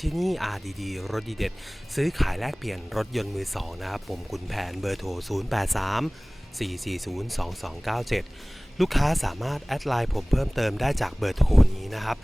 ที่นี่ RDD รถดีเด็ด ซื้อขายแลกเปลี่ยนรถยนต์มือสองนะครับผมคุณแผนเบอร์โทร 083 440 2297 ลูกค้าสามารถแอดไลน์ผมเพิ่มเติมได้จากเบอร์โทรนี้นะครับ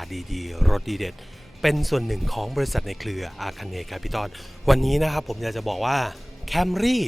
RDD รถดีเด็ด เป็นส่วนหนึ่งของบริษัทในเครืออาคเนคาพิตอลวันนี้นะครับผมอยากจะบอกว่าแคมรี่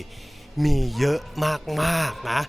มีเยอะมากๆนะ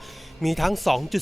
มีทั้ง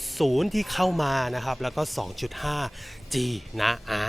2.0 ที่เข้ามานะครับ แล้วก็ 2.5G นะอ่า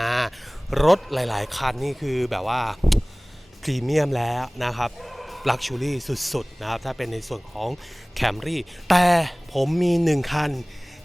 รถหลาย ๆ คันนี่คือแบบว่าพรีเมียมแล้วนะครับลักชูรี่สุด ๆ นะครับ ถ้าเป็นในส่วนของแคมรี่แต่ผมมีหนึ่งคัน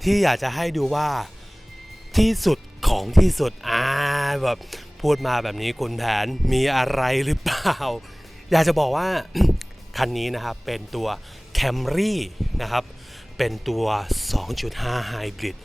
ที่อยากจะให้ดูว่าที่สุดของที่สุดอ่าแบบพูดมาแบบนี้คุณแผนมีอะไรหรือเปล่า อยากจะบอกว่า คันนี้นะครับเป็นตัว Camry นะครับ เป็นตัว 2.5 Hybrid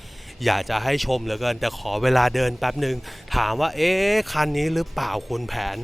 อยากจะให้ชมเหลือเกิน แต่ขอเวลาเดินแป๊บหนึ่งถามว่าเอ๊ะคันนี้หรือเปล่าคุณแผน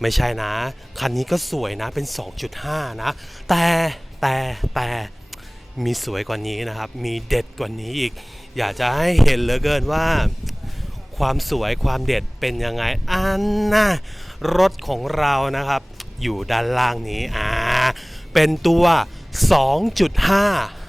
ไม่ใช่นะ คันนี้ก็สวยนะเป็น 2.5 นะ แต่แต่แต่มีสวยกว่านี้นะครับ มีเด็ดกว่านี้อีก อยากจะให้เห็นเหลือเกินว่า ความสวยความเด็ดเป็นยังไงอันน่ะรถของเรานะครับ อยู่ด้านล่างนี้อ่าเป็นตัว 2.5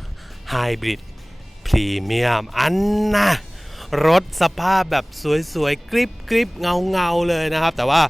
Hybrid พรีเมียมอันน่ะรถสภาพแบบสวยๆกริบกริบเงาเงาๆเลยนะครับ แต่ว่า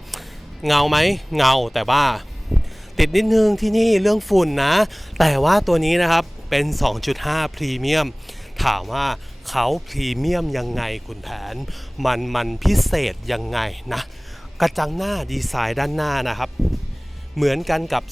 เงาไหมเงาแต่ว่า ติดนิดนึงที่นี่เรื่องฝุ่นนะ แต่ว่าตัวนี้นะครับเป็น 2.5 พรีเมียม ถามว่าเขาพรีเมียมยังไงคุณแผน มันมันพิเศษยังไงนะ กระจังหน้าดีไซน์ด้านหน้านะครับ เหมือนกันกับ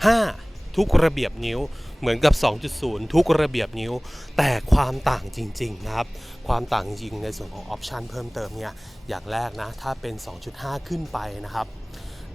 2.5 ทุกระเบียบนิ้ว เหมือนกับ 2.0 ทุกระเบียบนิ้ว แต่ความต่างจริงๆนะครับ ความต่างจริงในส่วนของออปชันเพิ่มเติมเนี่ยอย่างแรกนะ ถ้าเป็น 2.5 ขึ้นไปนะครับ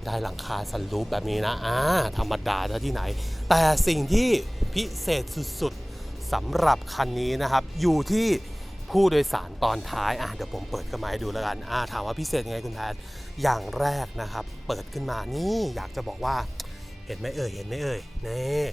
ได้หลังคาสันรูปแบบนี้นะอ่าธรรมดาจะที่ไหน แต่สิ่งที่พิเศษสุดๆสำหรับคันนี้นะครับ อยู่ที่ผู้โดยสารตอนท้ายอะเดี๋ยวผมเปิดขึ้นมาให้ดูแล้วกันอ่าถามว่าพิเศษยังไงคุณแพทย์อย่างแรกนะครับ เปิดขึ้นมานี่อยากจะบอกว่าเห็นไหมเอ่ยเห็นไหมเอ่ยนี่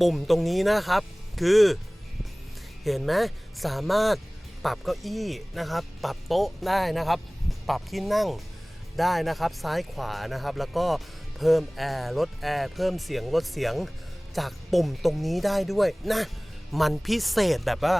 ปุ่มตรงนี้นะครับ คือ เห็นไหมสามารถปรับเก้าอี้นะครับ ปรับโต๊ะได้นะครับ ปรับที่นั่งได้นะครับ ซ้ายขวานะครับ แล้วก็เพิ่มแอร์ลดแอร์เพิ่มเสียงลดเสียงจากปุ่มตรงนี้ได้ด้วยนะมันพิเศษแบบว่า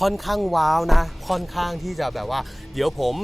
ค่อนข้างว้าวนะ ค่อนข้างที่จะแบบว่า เดี๋ยวผม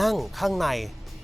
นั่งข้างใน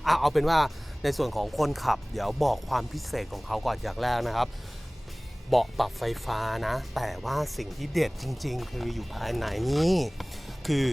อะเอาเป็นว่าในส่วนของคนขับ เดี๋ยวบอกความพิเศษของเขาก่อนอย่างแรกนะครับ เบาะปรับไฟฟ้านะ แต่ว่าสิ่งที่เด็ดจริง ๆ คืออยู่ภายในนี่คือ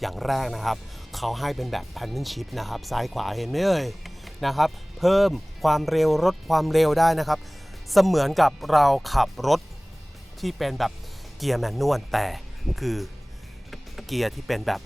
อย่างแรกนะครับ เขาให้เป็นแบบ paddle shift นะครับ ซ้ายขวาเห็นไหมเอ่ยนะครับ เพิ่มความเร็วลดความเร็วได้นะครับ เสมือนกับเราขับรถที่เป็นแบบเกียร์แมนนวลแต่คือเกียร์ที่เป็นแบบ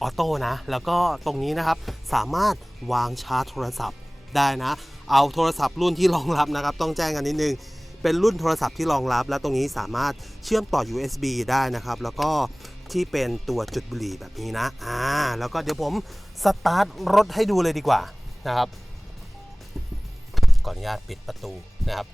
ออโต้นะ แล้วก็ตรงนี้นะครับ สามารถวางชาร์จโทรศัพท์ได้นะ เอาโทรศัพท์รุ่นที่รองรับนะครับ ต้องแจ้งกันนิดนึง เป็นรุ่นโทรศัพท์ที่รองรับ และตรงนี้สามารถเชื่อมต่อ USB ได้นะครับ แล้วก็ที่เป็นตัวจุดบุหรี่แบบนี้นะ อ่า แล้วก็เดี๋ยวผมสตาร์ทรถให้ดูเลยดีกว่านะครับ ก่อนอนุญาตปิดประตูนะครับ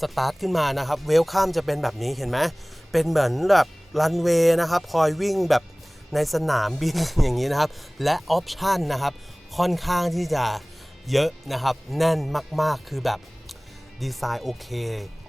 สตาร์ทขึ้นมานะครับ เวลข้ามจะเป็นแบบนี้เห็นไหม เป็นเหมือนแบบรันเวย์นะครับ คอยวิ่งแบบในสนามบินอย่างนี้นะครับ และออปชันนะครับ ค่อนข้างที่จะเยอะนะครับ แน่นมากๆ คือแบบ ดีไซน์โอเค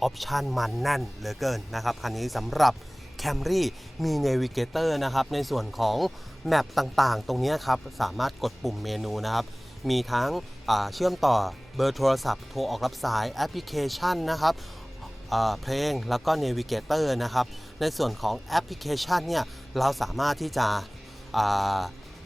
ออปชันมันแน่นเหลือเกินนะครับ คันนี้สำหรับ Camry มี Navigator นะครับ ในส่วนของแมปต่างๆ ตรงนี้ครับ สามารถกดปุ่มเมนูนะครับ มีทั้งเชื่อมต่อเบอร์โทรศัพท์ โทรออกรับสายแอปพลิเคชันนะครับเพลงแล้วก็ Navigator นะครับ ในส่วนของแอปพลิเคชันเนี่ย เราสามารถที่จะ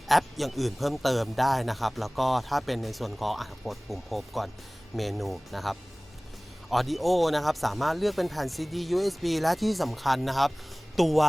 แอปอย่างอื่นเพิ่มเติมได้นะครับ แล้วก็ถ้าเป็นในส่วนของอะกดปุ่มโฮมก่อนเมนูนะครับ Audio นะครับสามารถเลือกเป็นแผ่น CD USB และที่สำคัญนะครับ ตัว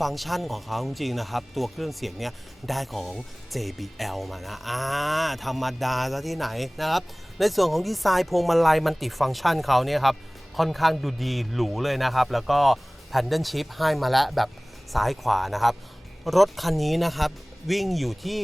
ฟังก์ชันของเขาจริงๆนะครับ ตัวเครื่องเสียงเนี่ยได้ของ JBL มานะอ่าธรรมดาซะที่ไหนนะครับ ในส่วนของดีไซน์พวงมาลัยมันติฟังก์ชันเขาเนี่ยครับค่อนข้างดูดีหรูเลยนะครับ แล้วก็ Paddle Shift ให้มาแล้วแบบซ้ายขวานะครับ รถคันนี้นะครับวิ่งอยู่ที่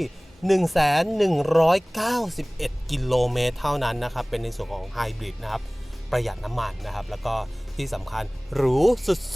1,191กิโลเมตรเท่านั้นนะครับ เป็นในส่วนของไฮบริดนะครับ ประหยัดน้ำมันนะครับ แล้วก็ที่สำคัญหรู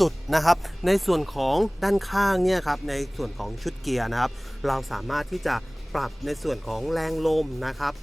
สุดๆนะครับ ในส่วนของด้านข้างเนี่ยครับในส่วนของชุดเกียร์นะครับ เราสามารถที่จะปรับในส่วนของแรงลมนะครับ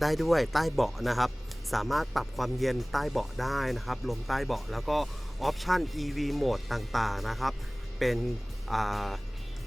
ได้ด้วยใต้เบาะนะครับ สามารถปรับความเย็นใต้เบาะได้นะครับ ลมใต้เบาะแล้วก็ออปชัน EV โหมดต่างๆนะครับ เป็น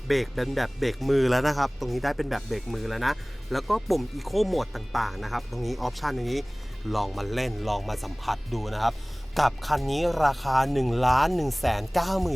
เบรกเป็นแบบเบรกมือแล้วนะครับ ตรงนี้ได้เป็นแบบเบรกมือแล้วนะ แล้วก็ปุ่ม Eco Mode ต่างๆนะครับ ตรงนี้ออปชันตรงนี้ ลองมาเล่นลองมาสัมผัสดูนะครับ กับคันนี้ราคา 1 1 9 9 0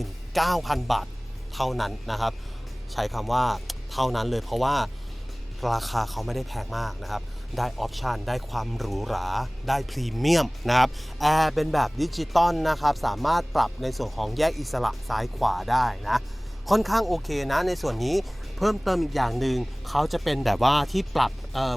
0 0 บาทเท่านั้นนะครับ ใช้คำว่าเท่านั้นเลยเพราะว่าราคาเขาไม่ได้แพงมากนะครับ ได้ออปชันได้ความหรูหรา ได้พรีเมียมนะครับ แอร์เป็นแบบดิจิตอลนะครับ สามารถปรับในส่วนของแยกอิสระซ้ายขวาได้นะ ค่อนข้างโอเคนะ ในส่วนนี้เพิ่มเติมอีกอย่างหนึ่ง เขาจะเป็นแบบว่าที่ปรับ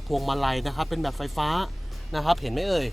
พวงมาลัยนะครับ เป็นแบบไฟฟ้า นะครับ เห็นไหมเอ่ย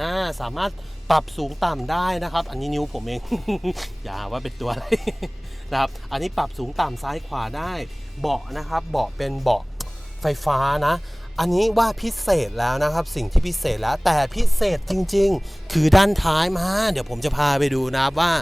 นะสามารถปรับสูงต่ำได้นะครับ อันนี้นิ้วผมเอง อย่าหาว่าเป็นตัวอะไรนะครับ อันนี้ปรับสูงต่ำซ้ายขวาได้ เบาะนะครับ เบาะเป็นเบาะไฟฟ้านะ อันนี้ว่าพิเศษแล้วนะครับ สิ่งที่พิเศษแล้ว แต่พิเศษจริง ๆ คือด้านท้ายมา เดี๋ยวผมจะพาไปดูนะครับว่า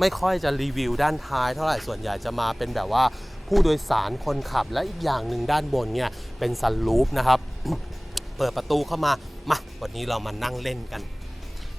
ไม่ค่อยจะรีวิวด้านท้ายเท่าไหร่ ส่วนใหญ่จะมาเป็นแบบว่าผู้โดยสารคนขับและอีกอย่างหนึ่งด้านบนเนี่ยเป็นซันรูฟนะครับ เปิดประตูเข้ามามาวันนี้เรามานั่งเล่นกัน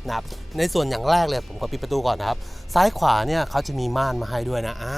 นะครับในส่วนอย่างแรกเลยผมขอปิดประตูก่อนนะครับ ซ้ายขวาเนี่ยเขาจะมีม่านมาให้ด้วยนะอ่า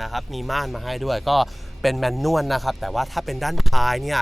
นะครับมีม่านมาให้ด้วยก็เป็นแมนนวลนะครับ แต่ว่าถ้าเป็นด้านท้ายเนี่ย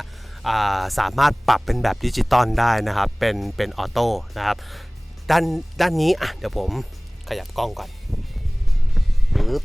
าสามารถปรับเป็นแบบดิจิตอลได้นะครับ เป็นเป็นออโต้นะครับด้านด้านนี้อะเดี๋ยวผมขยับกล้องก่อนปึ๊บ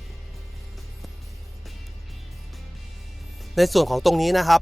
ในส่วนของตรงนี้นะครับ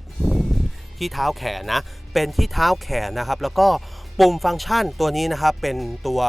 ที่เท้าแขนนะ เป็นที่เท้าแขนนะครับ แล้วก็ปุ่มฟังก์ชันตัวนี้นะครับ เป็นตัว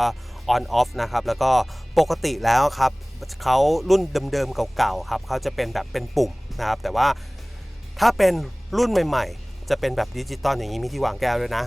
on off นะครับ แล้วก็ปกติแล้วครับเขารุ่นเดิมๆเก่าๆครับเขาจะเป็นแบบเป็นปุ่มนะครับ แต่ว่าถ้าเป็นรุ่นใหม่ๆ จะเป็นแบบดิจิตอลอย่างนี้มีที่วางแก้วด้วยนะ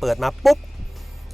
เปิดมาปุ๊บ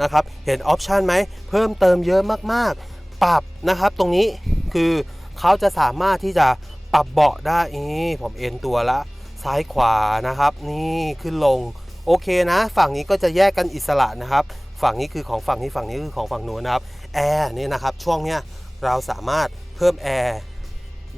นะครับเห็นออปชันไหมเพิ่มเติมเยอะมากๆ ปรับนะครับตรงนี้คือเขาจะสามารถที่จะปรับเบาะได้นี่ผมเอ็นตัวละ ซ้ายขวานะครับ นี่ขึ้นลงโอเคนะ ฝั่งนี้ก็จะแยกกันอิสระนะครับ ฝั่งนี้คือของฝั่งนี้ฝั่งนี้คือของฝั่งนู้นนะครับแอร์นี่นะครับช่วงเนี้ยเราสามารถเพิ่มแอร์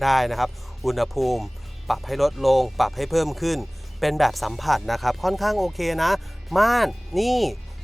ได้นะครับ อุณหภูมิ ปรับให้ลดลง ปรับให้เพิ่มขึ้น เป็นแบบสัมผัสนะครับ ค่อนข้างโอเคนะ ม่านนี่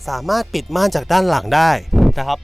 สามารถปิดม่านจากด้านหลังได้นะครับ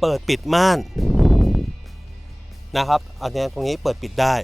เปิดปิดม่านนะครับอันนี้ตรงนี้เปิดปิดได้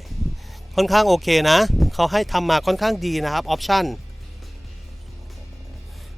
ค่อนข้างโอเคนะ เขาให้ทำมาค่อนข้างดีนะครับออปชั่น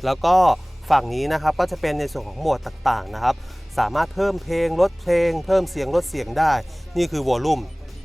แล้วก็ฝั่งนี้นะครับก็จะเป็นในส่วนของโหมดต่างๆนะครับ สามารถเพิ่มเพลงลดเพลง เพิ่มเสียงลดเสียงได้ นี่คือวอลลุ่ม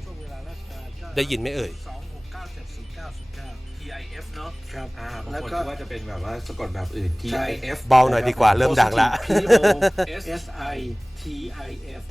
ช่วงเวลาราชการก็ได้ยินไหมเอ่ยสองหกเก้าเจ็ดศูนย์เก้าศูนย์เก้า TIF เนอะครับอ่าบางแล้วคนก็คิดว่าจะเป็นแบบว่าสะกดแบบอื่นใช่ TIF เบาหน่อยดีกว่าเริ่มดังละ P O S I T I F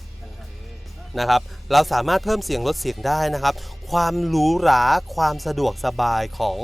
นะครับ เราสามารถเพิ่มเสียงลดเสียงได้นะครับ ความหรูหราความสะดวกสบายของ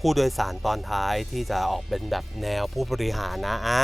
ผู้โดยสารตอนท้ายที่จะออกเป็นแบบแนวผู้บริหารนะอ่า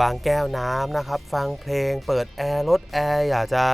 วางแก้วน้ำนะครับ ฟังเพลงเปิดแอร์ลดแอร์อยากจะ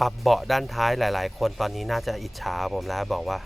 ปรับเบาะด้านท้ายหลาย ๆ คนตอนนี้น่าจะอิจฉาผมแล้วบอกว่า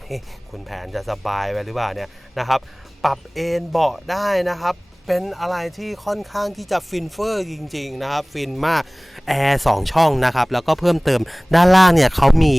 คุณแผนจะสบายไปหรือเปล่าเนี่ยนะครับ ปรับเอนเบาะได้นะครับ เป็นอะไรที่ค่อนข้างที่จะฟินเฟอร์จริง ๆ นะครับ ฟินมากแอร์2ช่องนะครับ แล้วก็เพิ่มเติมด้านล่างเนี่ยเขามี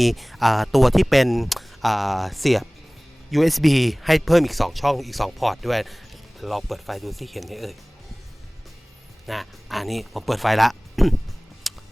ตัวที่เป็นเสียบ USB ให้เพิ่มอีก 2 ช่องอีก 2 พอร์ตด้วยลองเปิดไฟดูสิเห็นไหมเอ่ยนะอันนี้ผมเปิดไฟละ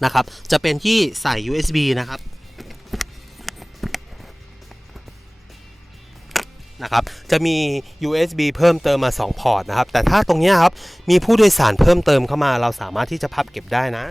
นะครับ จะเป็นที่ใส่ USB นะครับ นะครับจะมี USB เพิ่มเติมมา 2 พอร์ตนะครับแต่ถ้าตรงนี้ครับมีผู้โดยสารเพิ่มเติมเข้ามา เราสามารถที่จะพับเก็บได้นะ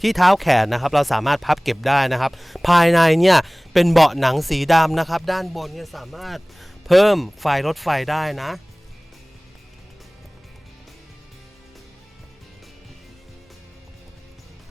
ที่เท้าแขนนะครับเราสามารถพับเก็บได้นะครับ ภายในเนี่ยเป็นเบาะหนังสีดำนะครับ ด้านบนเนี่ยสามารถเพิ่มไฟรถไฟได้นะ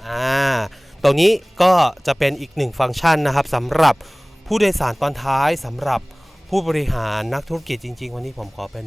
อ่า ตรงนี้ก็จะเป็นอีกหนึ่งฟังก์ชันนะครับสำหรับผู้โดยสารตอนท้ายสำหรับผู้บริหารนักธุรกิจจริง ๆ วันนี้ผมขอเป็น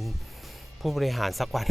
ผู้บริหารสักวัน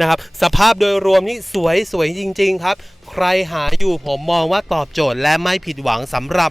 นะครับ สภาพโดยรวมนี่สวยสวยจริง ๆ ครับ ใครหาอยู่ผมมองว่าตอบโจทย์และไม่ผิดหวังสำหรับ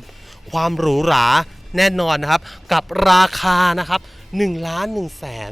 ความหรูหราแน่นอนนะครับ กับราคานะครับ1ล้าน1แสน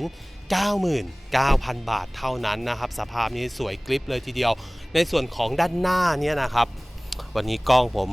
99,000 บาทเท่านั้นนะครับ สภาพนี้สวยกริปเลยทีเดียว ในส่วนของด้านหน้าเนี่ยนะครับ วันนี้กล้องผม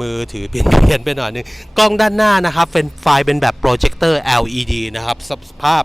มือถือเปลี่ยนเปลี่ยนไปหน่อยนึงกล้องด้านหน้านะครับ เป็นไฟล์เป็นแบบโปรเจคเตอร์ LED นะครับสภาพ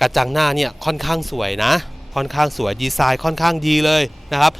กระจังหน้าเนี่ยค่อนข้างสวยนะ ค่อนข้างสวยดีไซน์ค่อนข้างดีเลยนะครับ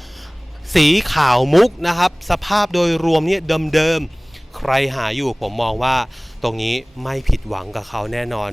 สีขาวมุกนะครับ สภาพโดยรวมเนี่ยเดิมๆ ใครหาอยู่ผมมองว่าตรงนี้ไม่ผิดหวังกับเขาแน่นอน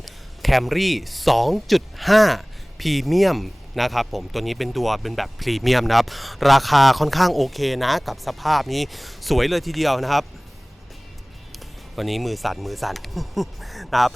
Camry 2.5 รีเมียมนะครับผมตัวนี้เป็นตัวเป็นแบบพรีเมียมนะครับ ราคาค่อนข้างโอเคนะกับสภาพนี้สวยเลยทีเดียวนะครับ วันนี้มือสั่นมือสั่นนะครับ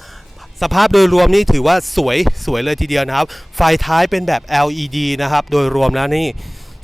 สภาพโดยรวมนี่ถือว่าสวยสวยเลยทีเดียวนะครับ ไฟท้ายเป็นแบบ LED นะครับ โดยรวมแล้วนี่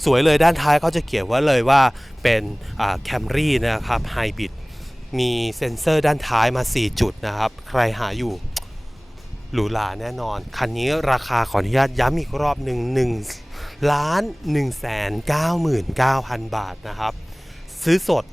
สวยเลยด้านท้ายเขาจะเขียนว่าเลยว่าเป็นแคมรี่นะครับไฮบริดมีเซ็นเซอร์ด้านท้ายมา 4 จุดนะครับ ใครหาอยู่ หรูหราแน่นอน คันนี้ราคาขออนุญาตย้ำอีกรอบหนึ่ง1ล้าน1แสน99,000บาทนะครับ ซื้อสด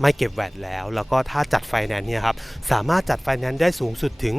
ไม่เก็บแวดแล้ว แล้วก็ถ้าจัดไฟแนนซ์เนี่ยครับ สามารถจัดไฟแนนซ์ได้สูงสุดถึง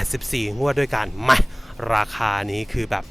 84 งวดด้วยกันมาราคานี้คือแบบ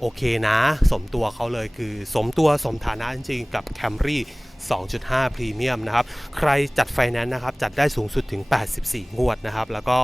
โอเคนะ สมตัวเขาเลยคือสมตัวสมฐานะจริงๆ กับ Camry 2.5 Premium นะครับ ใครจัดไฟแนนซ์นะครับ จัดได้สูงสุดถึง 84 งวดนะครับ แล้วก็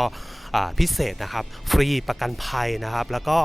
พิเศษนะครับ ฟรีประกันภัยนะครับ แล้วก็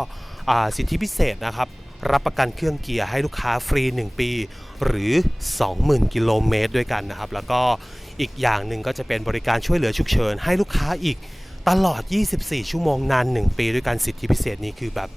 สิทธิพิเศษนะครับ รับประกันเครื่องเกียร์ให้ลูกค้าฟรี 1 ปี หรือ 20,000 กิโลเมตรด้วยกันนะครับ แล้วก็อีกอย่างหนึ่งก็จะเป็นบริการช่วยเหลือฉุกเฉินให้ลูกค้าอีกตลอด 24 ชั่วโมงนาน 1 ปีด้วยกันสิทธิพิเศษนี้คือแบบ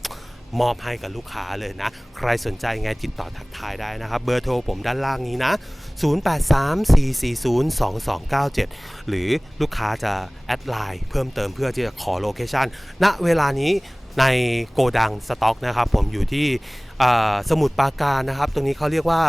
มอบให้กับลูกค้าเลยนะ ใครสนใจไงติดต่อทักทายได้นะครับ เบอร์โทรผมด้านล่างนี้นะ 0834402297 หรือลูกค้าจะแอดไลน์เพิ่มเติมเพื่อที่จะขอโลเคชันณเวลานี้ในโกดังสต็อกนะครับ ผมอยู่ที่สมุทรปราการนะครับ ตรงนี้เขาเรียกว่า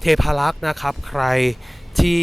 เทพารักษ์นะครับ ใครที่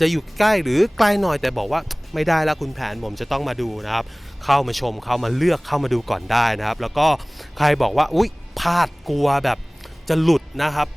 จะอยู่ใกล้หรือไกลหน่อยแต่บอกว่าไม่ได้แล้วคุณแผนผมจะต้องมาดูนะครับ เข้ามาชมเข้ามาเลือกเข้ามาดูก่อนได้นะครับ แล้วก็ใครบอกว่าอุ๊ยพลาดกลัวแบบจะหลุดนะครับ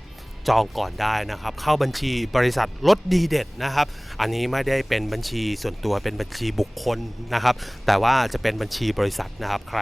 จองก่อนได้นะครับ เข้าบัญชีบริษัทรถดีเด็ดนะครับ อันนี้ไม่ได้เป็นบัญชีส่วนตัวเป็นบัญชีบุคคลนะครับ แต่ว่าจะเป็นบัญชีบริษัทนะครับ ใคร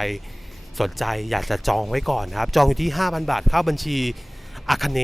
สนใจอยากจะจองไว้ก่อนนะครับ จองอยู่ที่ 5,000 บาทเข้าบัญชีอาคเน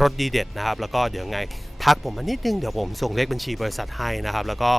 รถดีเด็ดนะครับ แล้วก็เดี๋ยวไงทักผมมานิดนึงเดี๋ยวผมส่งเลขบัญชีบริษัทให้นะครับ แล้วก็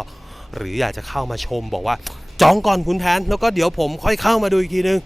หรืออยากจะเข้ามาชมบอกว่าจองก่อนคุณแทน แล้วก็เดี๋ยวผมค่อยเข้ามาดูอีกทีนึง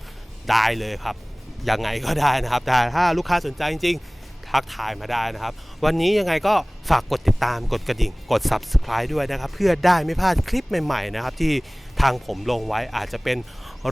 ได้เลยครับยังไงก็ได้นะครับ แต่ถ้าลูกค้าสนใจจริงๆ ทักทายมาได้นะครับ วันนี้ยังไงก็ฝากกดติดตามกดกระดิ่ง กด subscribe ด้วยนะครับ เพื่อได้ไม่พลาดคลิปใหม่ๆนะครับ ที่ทางผมลงไว้อาจจะเป็น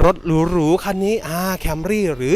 รถหรูๆคันนี้อ่าแคมรี่หรือ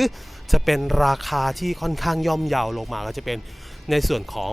จะเป็นราคาที่ค่อนข้างย่อมเยาวลงมาก็จะเป็นในส่วนของ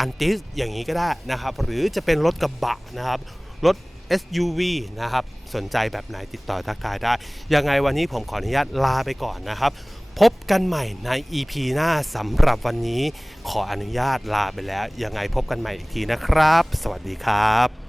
อันติสอย่างนี้ก็ได้นะครับ หรือจะเป็นรถกระบะนะครับ รถ SUV นะครับ สนใจแบบไหนติดต่อทักทายได้ ยังไงวันนี้ผมขออนุญาตลาไปก่อนนะครับ พบกันใหม่ใน EP หน้าสำหรับวันนี้ขออนุญาตลาไปแล้ว ยังไงพบกันใหม่อีกทีนะครับ สวัสดีครับ